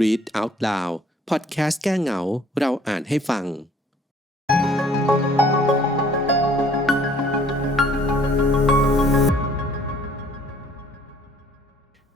Read Out Loud พอดแคสต์แก้เหงา เราอ่านให้ฟัง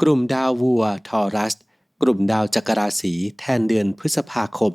กลุ่มดาววัวทอรัส กลุ่มดาวจักรราศีแทนเดือนพฤษภาคม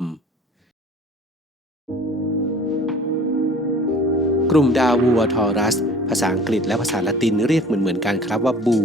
กลุ่มดาววัวทอรัส ภาษาอังกฤษและภาษาละตินเรียกเหมือนๆกันครับว่าบู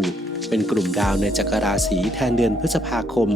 เป็นกลุ่มดาวในจักรราศีแทนเดือนพฤษภาคม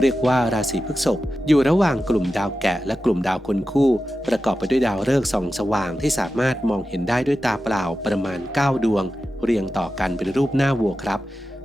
เรียกว่าราศีพฤษภอยู่ระหว่างกลุ่มดาวแกะ และกลุ่มดาวคนคู่ ประกอบไปด้วยดาวฤกษ์ส่องสว่างที่สามารถมองเห็นได้ด้วยตาเปล่าประมาณ 9 ดวง เรียงต่อกันเป็นรูปหน้าวัวครับ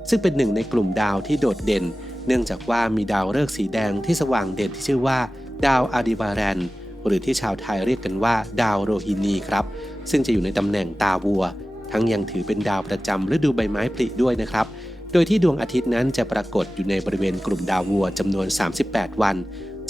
ซึ่งเป็นหนึ่งในกลุ่มดาวที่โดดเด่น เนื่องจากว่ามีดาวฤกษ์สีแดงที่สว่างเด่นที่ชื่อว่า ดาวอาดิบาแรนหรือที่ชาวไทยเรียกกันว่า ดาวโรฮินีครับ ซึ่งจะอยู่ในตำแหน่งตาวัว ทั้งยังถือเป็นดาวประจำฤดูใบไม้ผลิด้วยนะครับ โดยที่ดวงอาทิตย์นั้นจะปรากฏอยู่ในบริเวณกลุ่มดาววัวจำนวน 38 วัน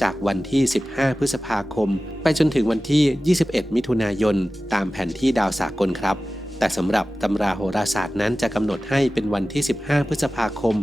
จากวันที่ 15 พฤษภาคม ไปจนถึงวันที่ 21 มิถุนายน ตามแผนที่ดาวสากลครับ แต่สำหรับตำราโหราศาสตร์นั้นจะกำหนดให้เป็นวันที่ 15 พฤษภาคม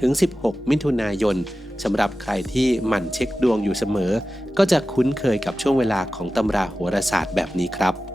ถึง 16 มิถุนายนสำหรับใครที่หมั่นเช็คดวงอยู่เสมอ ก็จะคุ้นเคยกับช่วงเวลาของตำราโหราศาสตร์แบบนี้ครับ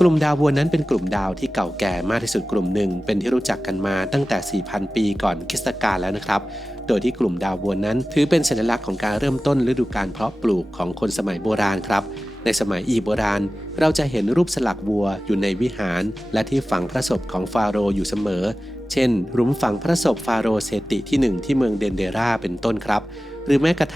กลุ่มดาววัวนั้นเป็นกลุ่มดาวที่เก่าแก่มากที่สุดกลุ่มหนึ่ง เป็นที่รู้จักกันมาตั้งแต่ 4,000 ปีก่อนคริสตกาลแล้วนะครับ โดยที่กลุ่มดาววัวนั้น ถือเป็นสัญลักษณ์ของการเริ่มต้นฤดูการเพาะปลูกของคนสมัยโบราณครับ ในสมัยอียิปต์โบราณ เราจะเห็นรูปสลักวัวอยู่ในวิหาร และที่ฝังพระศพของฟาโรห์อยู่เสมอ เช่นหลุมฝังพระศพฟาโรห์เซติที่หนึ่งที่เมืองเดนเดราเป็นต้นครับ หรือแม้กระ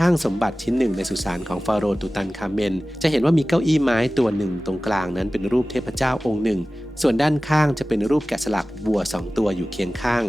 ทั่งสมบัติชิ้นหนึ่งในสุสานของฟาโรห์ตุตันคาเมน จะเห็นว่ามีเก้าอี้ไม้ตัวหนึ่งตรงกลางนั้นเป็นรูปเทพเจ้าองค์หนึ่ง ส่วนด้านข้างจะเป็นรูปแกะสลักวัวสองตัวอยู่เคียงข้าง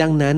ดังนั้น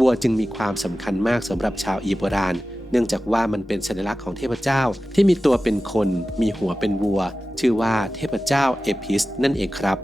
วัวจึงมีความสำคัญมากสำหรับชาวอียิปต์โบราณ เนื่องจากว่ามันเป็นสัญลักษณ์ของเทพเจ้าที่มีตัวเป็นคน มีหัวเป็นวัว ชื่อว่าเทพเจ้าเอพิสนั่นเองครับ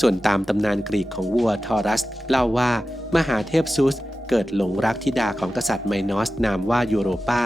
ส่วนตามตำนานกรีกของวัวทอรัส เล่าว่ามหาเทพซูส เกิดหลงรักธิดาของกษัตริย์ไมนอสนามว่ายูโรปา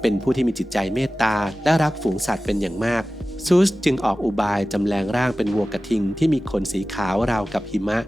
เป็นผู้ที่มีจิตใจเมตตาและรักฝูงสัตว์เป็นอย่างมาก ซูสจึงออกอุบายจำแรงร่างเป็นวัวกระทิงที่มีขนสีขาวราวกับหิมะ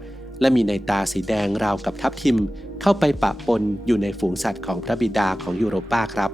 และมีในตาสีแดงราวกับทับทิม เข้าไปปะปนอยู่ในฝูงสัตว์ของพระบิดาของยูโรปาครับ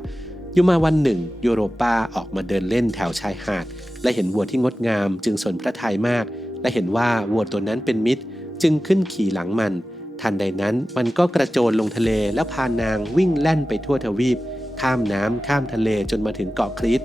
อยู่มาวันหนึ่งยูโรปาออกมาเดินเล่นแถวชายหาด และเห็นวัวที่งดงาม จึงสนพระทัยมาก และเห็นว่าวัวตัวนั้นเป็นมิตร จึงขึ้นขี่หลังมัน ทันใดนั้นมันก็กระโจนลงทะเลแล้วพานางวิ่งแล่นไปทั่วทวีป ข้ามน้ำข้ามทะเลจนมาถึงเกาะคริต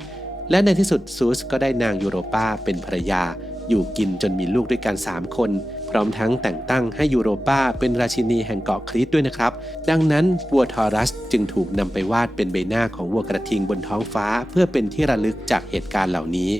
และในที่สุดซูสก็ได้นางยูโรปาเป็นภรรยา อยู่กินจนมีลูกด้วยกัน 3 คน พร้อมทั้งแต่งตั้งให้ยูโรปาเป็นราชินีแห่งเกาะคริตด้วยนะครับ ดังนั้นวัวทอรัสจึงถูกนำไปวาดเป็นใบหน้าของวัวกระทิงบนท้องฟ้า เพื่อเป็นที่ระลึกจากเหตุการณ์เหล่านี้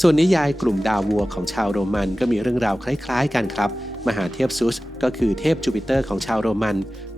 ส่วนนิยายกลุ่มดาววัวของชาวโรมันก็มีเรื่องราวคล้ายๆกันครับ มหาเทพซุสก็คือเทพจูปิเตอร์ของชาวโรมัน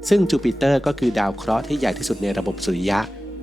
ซึ่งจูปิเตอร์ก็คือดาวเคราะห์ที่ใหญ่ที่สุดในระบบสุริยะ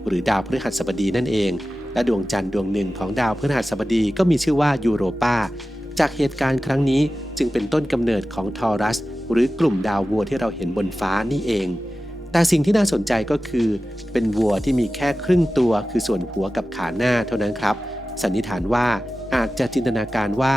หรือดาวพฤหัสบดีนั่นเอง และดวงจันทร์ดวงหนึ่งของดาวพฤหัสบดีก็มีชื่อว่ายูโรปาจากเหตุการณ์ครั้งนี้จึงเป็นต้นกำเนิดของทอรัส หรือกลุ่มดาววัวที่เราเห็นบนฟ้านี่เอง แต่สิ่งที่น่าสนใจก็คือ เป็นวัวที่มีแค่ครึ่งตัวคือส่วนหัวกับขาหน้าเท่านั้นครับสันนิษฐานว่า อาจจะจินตนาการว่า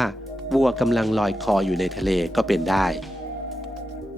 วัวกำลังลอยคออยู่ในทะเลก็เป็นได้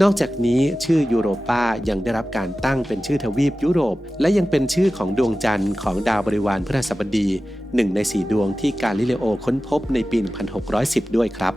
นอกจากนี้ชื่อยูโรปายังได้รับการตั้งเป็นชื่อทวีปยุโรป และยังเป็นชื่อของดวงจันทร์ของดาวบริวารพฤหัสบดีหนึ่งในสีดวงที่กาลิเลโอค้นพบในปี 1610 ด้วยครับ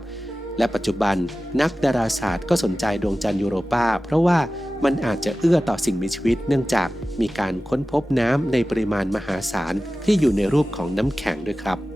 และปัจจุบันนักดาราศาสตร์ก็สนใจดวงจันทร์ยูโรปาเพราะว่ามันอาจจะเอื้อต่อสิ่งมีชีวิต เนื่องจากมีการค้นพบน้ำในปริมาณมหาศาลที่อยู่ในรูปของน้ำแข็งด้วยครับ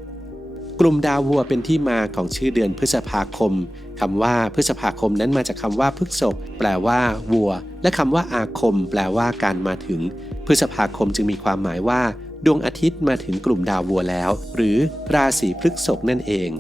กลุ่มดาววัวเป็นที่มาของชื่อเดือนพฤษภาคมคำว่าพฤษภาคมนั้นมาจากคำว่าพฤกษบแปลว่าวัว และคำว่าอาคม แปลว่าการมาถึง พฤษภาคมจึงมีความหมายว่า ดวงอาทิตย์มาถึงกลุ่มดาววัวแล้ว หรือราศีพฤกษกนั่นเอง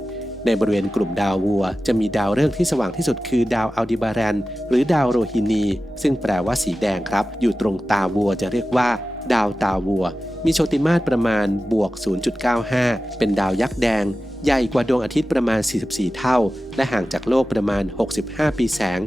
ในบริเวณกลุ่มดาววัว จะมีดาวฤกษ์ที่สว่างที่สุดคือดาวอัลดิบารันหรือดาวโรฮินี ซึ่งแปลว่าสีแดงครับ อยู่ตรงตาวัวจะเรียกว่า ดาวตาวัว มีโชติมาตรประมาณบวก 0.95 เป็นดาวยักษ์แดง ใหญ่กว่าดวงอาทิตย์ประมาณ 44 เท่า และห่างจากโลกประมาณ 65 ปีแสง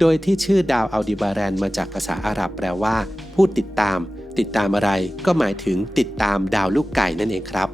โดยที่ชื่อดาวอัลดิบารันมาจากภาษาอาหรับแปลว่า ผู้ติดตาม ติดตามอะไรก็หมายถึงติดตามดาวลูกไก่นั่นเองครับ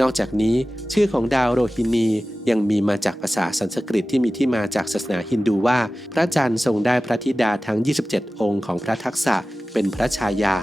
นอกจากนี้ชื่อของดาวโรฮินียังมีมาจากภาษาสันสกฤตที่มีที่มาจากศาสนาฮินดูว่า พระจันทร์ทรงได้พระธิดาทั้ง 27 องค์ของพระทักษะเป็นพระชายา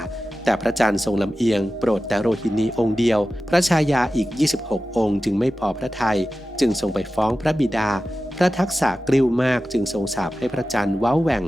แต่พระจันทร์ทรงลำเอียงโปรดแต่โรฮินีองค์เดียว พระชายาอีก 26 องค์ จึงไม่พอพระทัยจึงทรงไปฟ้องพระบิดา พระทักษะกริ้วมากจึงทรงสาปให้พระจันทร์ว้าแหว่ง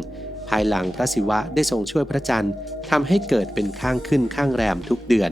ภายหลังพระศิวะได้ทรงช่วยพระจันทร์ทำให้เกิดเป็นข้างขึ้นข้างแรมทุกเดือน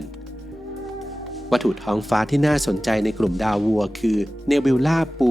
วัตถุท้องฟ้าที่น่าสนใจในกลุ่มดาววัว คือเนบิวลาปู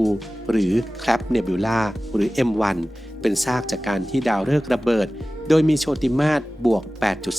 หรือแคลปเนบิวลาหรือ M1 เป็นซากจากการที่ดาวฤกษ์ระเบิด โดยมีโชติมาตรบวก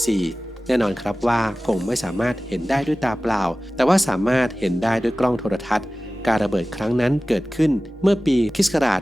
8.4 แน่นอนครับว่าคงไม่สามารถเห็นได้ด้วยตาเปล่า แต่ว่าสามารถเห็นได้ด้วยกล้องโทรทัศน์ การระเบิดครั้งนั้นเกิดขึ้นเมื่อปีคิสต์ศักราช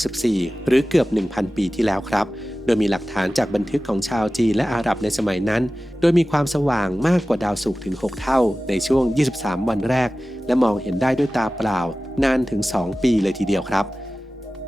1054 หรือเกือบ 1,000 ปีที่แล้วครับ โดยมีหลักฐานจากบันทึกของชาวจีนและอาหรับในสมัยนั้น โดยมีความสว่างมากกว่าดาวศุกร์ถึง 6 เท่า ในช่วง 23 วันแรก และมองเห็นได้ด้วยตาเปล่า นานถึง 2 ปีเลยทีเดียวครับ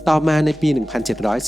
ต่อมาในปี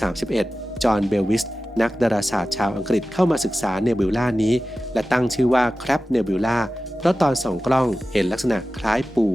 1731 จอห์น เบลวิส นักดาราศาสตร์ชาวอังกฤษเข้ามาศึกษาเนบิวลานี้ และตั้งชื่อว่าครับเนบิวลาเพราะตอนส่องกล้องเห็นลักษณะคล้ายปู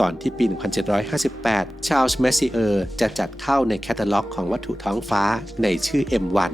ก่อนที่ปี 1758 ชาลส์แมสซิเออร์จะจัดเข้าในแคตตาล็อกของวัตถุท้องฟ้าในชื่อ M1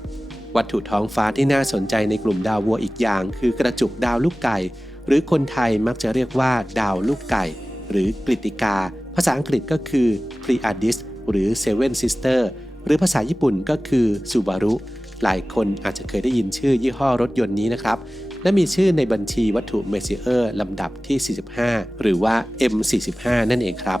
วัตถุท้องฟ้าที่น่าสนใจในกลุ่มดาววัวอีกอย่าง คือกระจุกดาวลูกไก่ หรือคนไทยมักจะเรียกว่าดาวลูกไก่ หรือกริติกา ภาษาอังกฤษก็คือ Pleiades หรือ Seven Sister หรือภาษาญี่ปุ่นก็คือ Subaru หลายคนอาจจะเคยได้ยินชื่อยี่ห้อรถยนต์นี้นะครับ และมีชื่อในบัญชีวัตถุเมซิเออร์ลำดับที่ 45 หรือว่า M45 นั่นเองครับ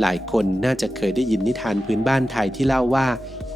หลายคนน่าจะเคยได้ยินนิทานพื้นบ้านไทยที่เล่าว่า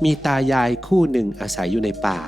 มีตายายคู่หนึ่งอาศัยอยู่ในป่า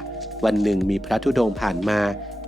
วันหนึ่งมีพระธุดงผ่านมา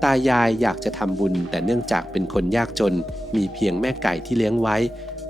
ตายายอยากจะทำบุญ แต่เนื่องจากเป็นคนยากจน มีเพียงแม่ไก่ที่เลี้ยงไว้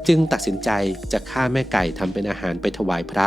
จึงตัดสินใจจะฆ่าแม่ไก่ทำเป็นอาหารไปถวายพระ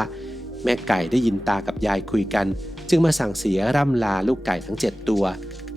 แม่ไก่ได้ยินตากับยายคุยกัน จึงมาสั่งเสียร่ำลาลูกไก่ทั้ง 7 ตัว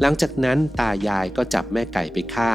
หลังจากนั้นตายายก็จับแม่ไก่ไปฆ่า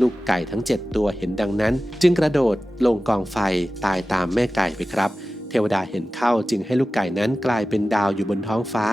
ลูกไก่ทั้ง 7 ตัวเห็นดังนั้น จึงกระโดดลงกองไฟตายตามแม่ไก่ไปครับ เทวดาเห็นเข้าจึงให้ลูกไก่นั้นกลายเป็นดาวอยู่บนท้องฟ้า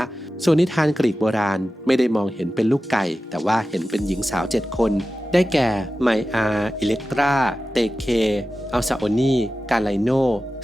ส่วนนิทานกรีกโบราณไม่ได้มองเห็นเป็นลูกไก่ แต่ว่าเห็นเป็นหญิงสาว7คน ได้แก่ไมอาอิเล็กตราเตเคอัลซาโอนีกาไลโน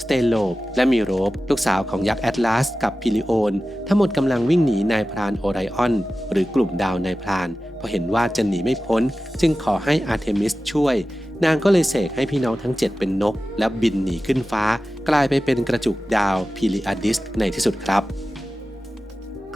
สเตโลบ และมีโรบ ลูกสาวของยักษ์แอตลาสกับพิลิโอน ทั้งหมดกำลังวิ่งหนีนายพรานโอไรออน หรือกลุ่มดาวนายพราน พอเห็นว่าจะหนีไม่พ้น จึงขอให้อาร์เทมิสช่วย นางก็เลยเสกให้พี่น้องทั้ง 7 เป็นนก และบินหนีขึ้นฟ้า กลายไปเป็นกระจุกดาวพิลิอาดิสในที่สุดครับ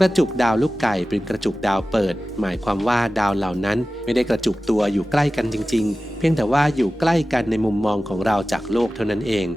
กระจุกดาวลูกไก่เป็นกระจุกดาวเปิด หมายความว่าดาวเหล่านั้นไม่ได้กระจุกตัวอยู่ใกล้กันจริง ๆ เพียงแต่ว่าอยู่ใกล้กันในมุมมองของเราจากโลกเท่านั้นเอง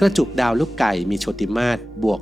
กระจุกดาวลูกไก่มีโชติมาตรบวก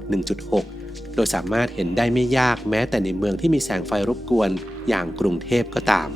1.6 โดยสามารถเห็นได้ไม่ยากแม้แต่ในเมืองที่มีแสงไฟรบกวน อย่างกรุงเทพก็ตาม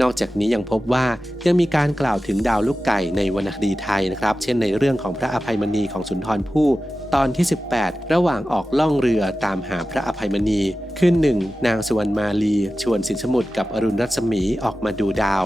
นอกจากนี้ยังพบว่ายังมีการกล่าวถึงดาวลูกไก่ในวรรณคดีไทยนะครับ เช่นในเรื่องของพระอภัยมณีของสุนทรภู่ตอนที่ 18 ระหว่างออกล่องเรือตามหาพระอภัยมณีขึ้นหนึ่งนางสุวรรณมาลี ชวนสินสมุทรกับอรุณรัศมีออกมาดูดาว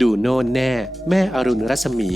ดูโน่นแน่ แม่อรุณรัศมี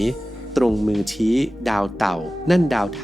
ตรงมือชี้ ดาวเต่า นั่นดาวไถ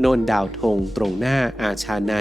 โนนดาวธงตรงหน้าอาชาใน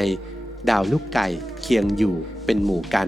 ดาวลูกไก่เคียงอยู่เป็นหมู่กัน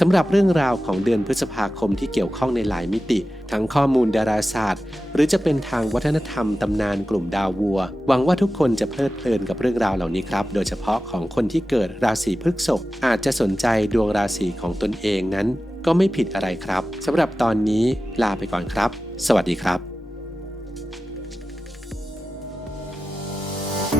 สำหรับเรื่องราวของเดือนพฤษภาคมที่เกี่ยวข้องในหลายมิติ ทั้งข้อมูลดาราศาสตร์ หรือจะเป็นทางวัฒนธรรมตำนานกลุ่มดาววัว หวังว่าทุกคนจะเพลิดเพลินกับเรื่องราวเหล่านี้ครับ โดยเฉพาะของคนที่เกิดราศีพฤษภอาจจะสนใจดวงราศีของตนเองนั้น ก็ไม่ผิดอะไรครับสำหรับตอนนี้ลาไปก่อนครับ สวัสดีครับ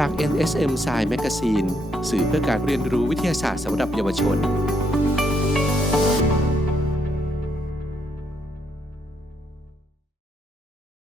จาก NSM Science Magazine สื่อเพื่อการเรียนรู้วิทยาศาสตร์สำหรับเยาวชน